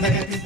ஆரத்தி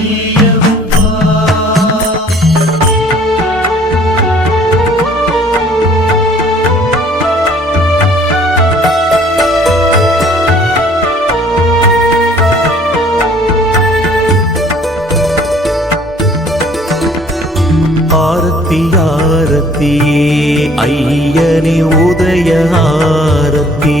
ஐயனே உதய ஆரத்தி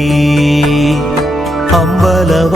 அம்பலவாசலில்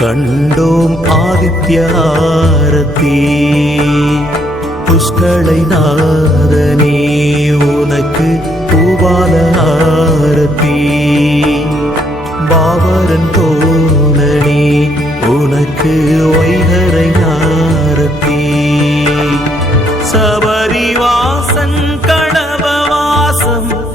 கண்டோம் ஆதித்ய ஆரத்தி புஷ்களை நாதனே உனக்கு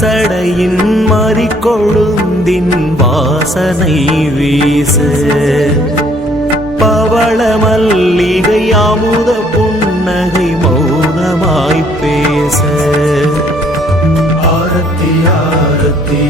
சடையின் மறிக்கொழுந்தின் வாசனை வீச. பவள மல்லிகை அமுத புன்னகை மௌனமாய் பேச. ஆரத்தி ஆரத்தி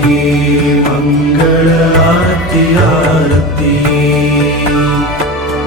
மங்கள ஆரத்தி ஆரத்தி.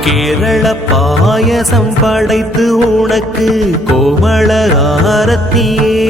கேரள பாயசம் படைத்து உனக்கு கோமள ஆரத்தியே.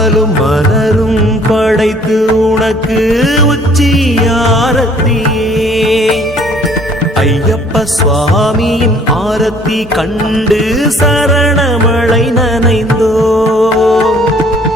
அவலும் மலரும் படைத்து உனக்கு உச்சியாரத்தியே. ஐயப்ப சுவாமியின் ஆரத்தி கண்டு சரணமழை நனைந்தோ.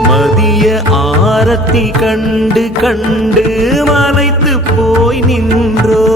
மதிய ஆரத்தி கண்டு கண்டு மலைத்து போய் நின்றோ.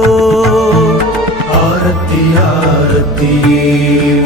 ஆரத்தி ஆரத்தியே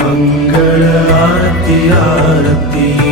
மங்கள ஆரத்தி ஆரத்தியே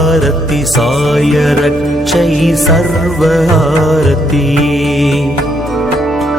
ஆரத்தி ஆரத்தி சாய ரட்சை சர்வ ஆரத்தி.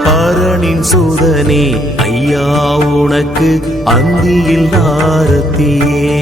ஹரணின் சூதனே ஐயா உனக்கு அந்தியில் ஆரத்தியே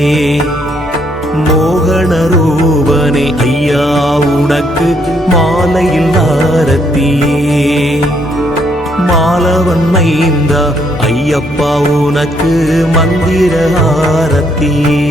மோகன ரூபனே ஐயா உனக்கு மாலையில் ஆரத்தியே மாலவன் மைந்தா ஐயப்பா உனக்கு மந்திர ஆரத்தியே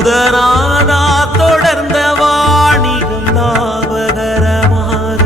பூதராதா தொடர்ந்த வாணிகம் லாபகரமாக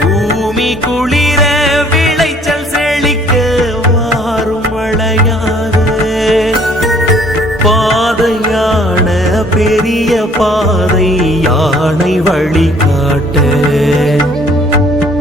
பூமி குளிர விளைச்சல் செழிக்க வாரும் மழையாக பாதையான பெரிய பாதை யானை வழி காட்ட.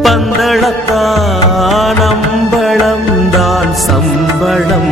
பந்தளத்தான் அம்பளம் தான் சம்பளம்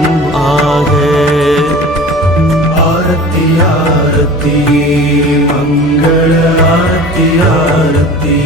ஆரத்தி மங்கள ஆரத்தி ஆரத்தி.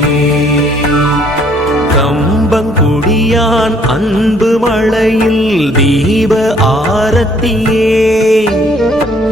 கம்பங்குடியான் அன்பு மழையில் தீப ஆரத்தியே.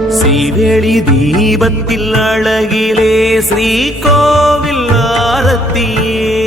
சீவெளி தீபத்தில் அழகிலே ஸ்ரீ கோவில் ஆரத்தியே.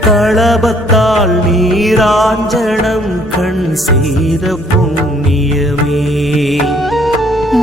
களபத்தால் நீராஞ்சனம் கண் செய்த புண்ணியமே.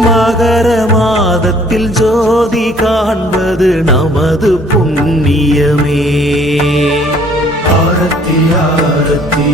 மகர மாதத்தில் ஜோதி காண்பது நமது புண்ணியமே. ஆரத்தி ஆரத்தி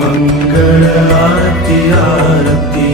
மங்கள ஆரத்தி ஆரத்தி.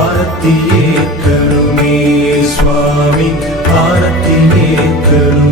ஆரத்தி ஏற்கனுமே சுவாமி ஆரத்தி ஏற்கனுமே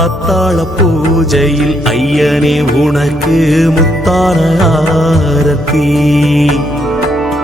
அத்தாள பூஜையில் ஐயனே உனக்கு முத்தான ஆரத்தி.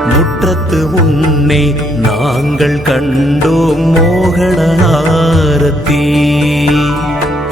முற்றத்து முன்னே நாங்கள் கண்டோம் மோகன ஆரத்தி.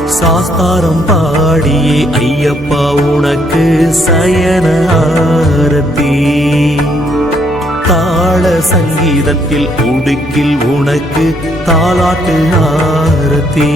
சாஸ்தாரம் பாடியே ஐயப்பா உனக்கு சயன ஆரத்தி. தாள சங்கீதத்தில் உடுக்கில் உனக்கு தாளாட்டு ஆரத்தி.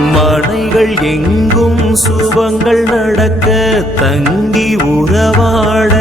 மனைகள் எங்கும் சுபங்கள் நடக்க தங்கி உறவாட.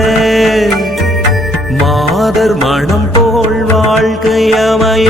மாதர் மனம் போல் வாழ்க்கை அமைய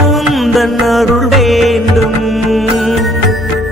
உந்தன் அருள் வேண்டும்.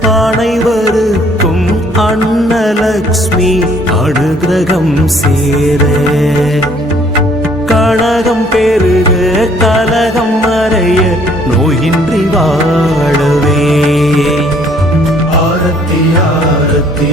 அனைவருக்கும் அன்னலக்ஷ்மி அனுகிரகம் சேர. கழகம் பெருக கலகம் மறைய நோயின்றி வாழ. ஆரத்தி ஆரத்தி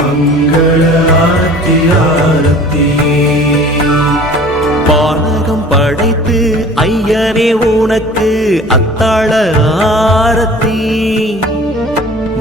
மங்கள ஆரத்தி ஆரத்தி. பானகம் படைத்து ஐயனே உனக்கு அத்தாள ஆரத்தி.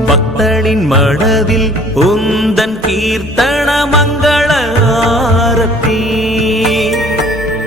பக்தனின் மனதில் உந்தன் கீர்த்தன மங்கள ஆரத்தி.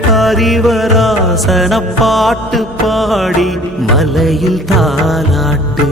ஹரிவராசன பாட்டு பாடி மலையில் தாலாட்டு.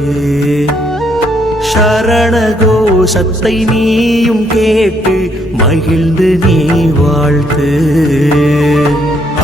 சரண கோஷத்தை நீயும் கேட்டு மகிழ்ந்து நீ வாழ்த்து.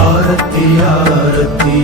ஆரத்தி ஆரத்தி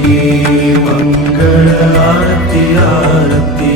மங்கள ஆரத்தி ஆரத்தி.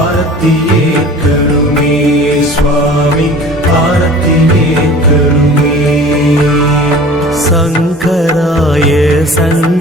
ஆரத்தி ஏற்கருமே சுவாமி ஆரத்தி ஏற்கருமே. சங்கராய சங்கராய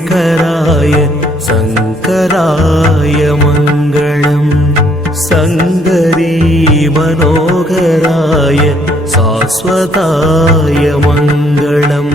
शाश्वताय शाश्वताय मङ्गलम्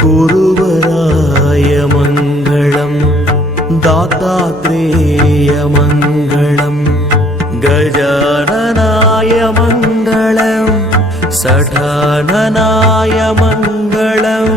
गुरुवराय मङ्गलम् दातात्रेय मङ्गलम् गजाननाय मङ्गलम् सठाननाय मङ्गलम्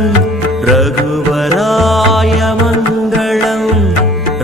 रघुवराय मङ्गलम्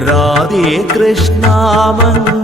राधे कृष्णा मङ्गलम्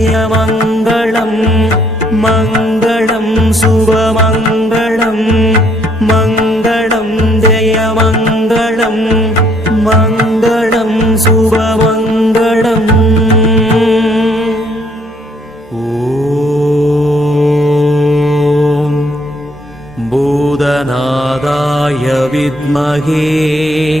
विद्महे।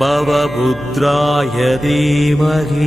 भवभुद्राय धीमहि।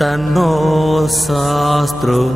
तन्नो शास्त्रु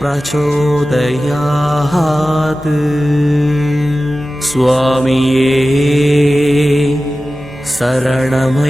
प्रचोदयात्। स्वामिये शरणमय्यप्पा